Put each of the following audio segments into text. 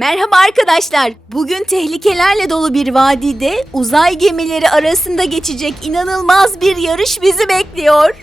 Merhaba arkadaşlar. Bugün tehlikelerle dolu bir vadide uzay gemileri arasında geçecek inanılmaz bir yarış bizi bekliyor.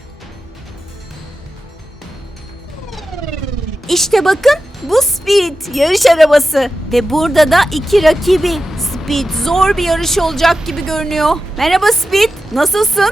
İşte bakın bu Speed yarış arabası ve burada da iki rakibi. Speed zor bir yarış olacak gibi görünüyor. Merhaba Speed, nasılsın?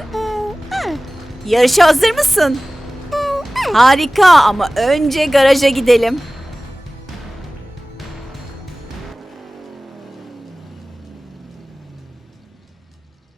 Yarışa hazır mısın? Harika ama önce garaja gidelim.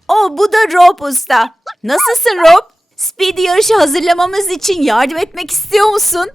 O bu da Rob Usta. Nasılsın Rob? Speedy yarışı hazırlamamız için yardım etmek istiyor musun?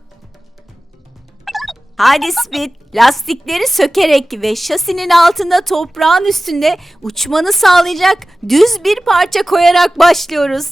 Hadi Speed, lastikleri sökerek ve şasinin altında toprağın üstünde uçmanı sağlayacak düz bir parça koyarak başlıyoruz.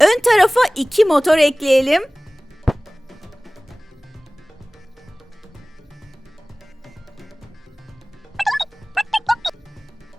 Ön tarafa iki motor ekleyelim.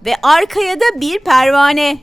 Ve arkaya da bir pervane.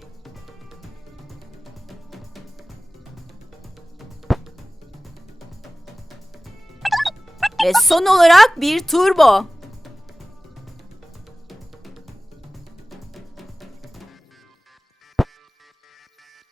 Ve son olarak bir turbo.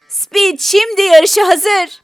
Speed şimdi yarışa hazır.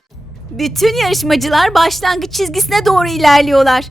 Bütün yarışmacılar başlangıç çizgisine doğru ilerliyorlar.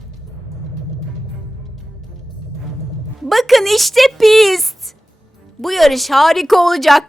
Bakın işte pist. Bu yarış harika olacak.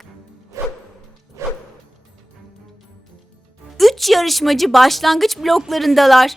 Üç yarışmacı başlangıç bloklarındalar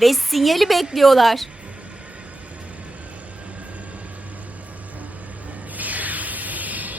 ve sinyali bekliyorlar.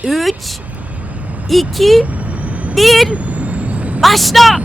Üç, iki, bir, başla!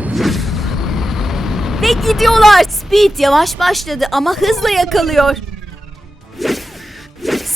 Ve gidiyorlar. Speed yavaş başladı ama hızla yakalıyor.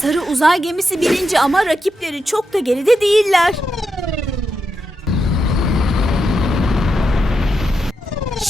Sarı uzay gemisi birinci ama rakipleri çok da geride değiller.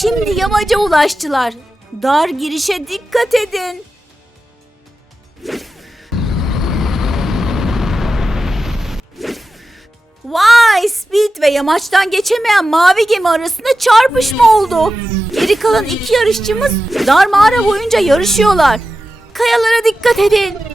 Şimdi yamaca ulaştılar. Dar girişe dikkat edin. Vay Speed ve yamaçtan geçemeyen mavi gemi arasında çarpışma oldu. Geri kalan iki yarışçımız dar mağara boyunca yarışıyorlar. Kayalara dikkat edin.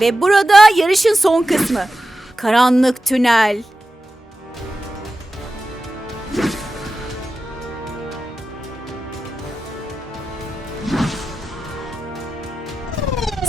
Ve burada yarışın son kısmı. Karanlık tünel.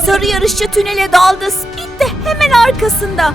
Sarı yarışçı tünele daldı. Speed de hemen arkasında.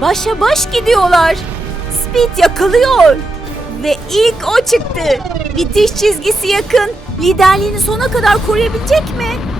Başa baş gidiyorlar. Speed yakalıyor. Ve ilk o çıktı. Bitiş çizgisi yakın. Liderliğini sona kadar koruyabilecek mi?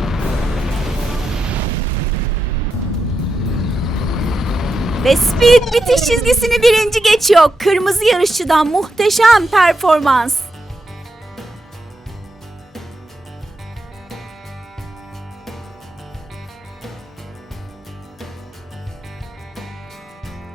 Ve Speed bitiş çizgisini birinci geçiyor. Kırmızı yarışçıdan muhteşem performans.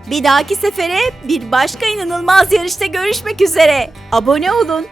Bir dahaki sefere bir başka inanılmaz yarışta görüşmek üzere. Abone olun.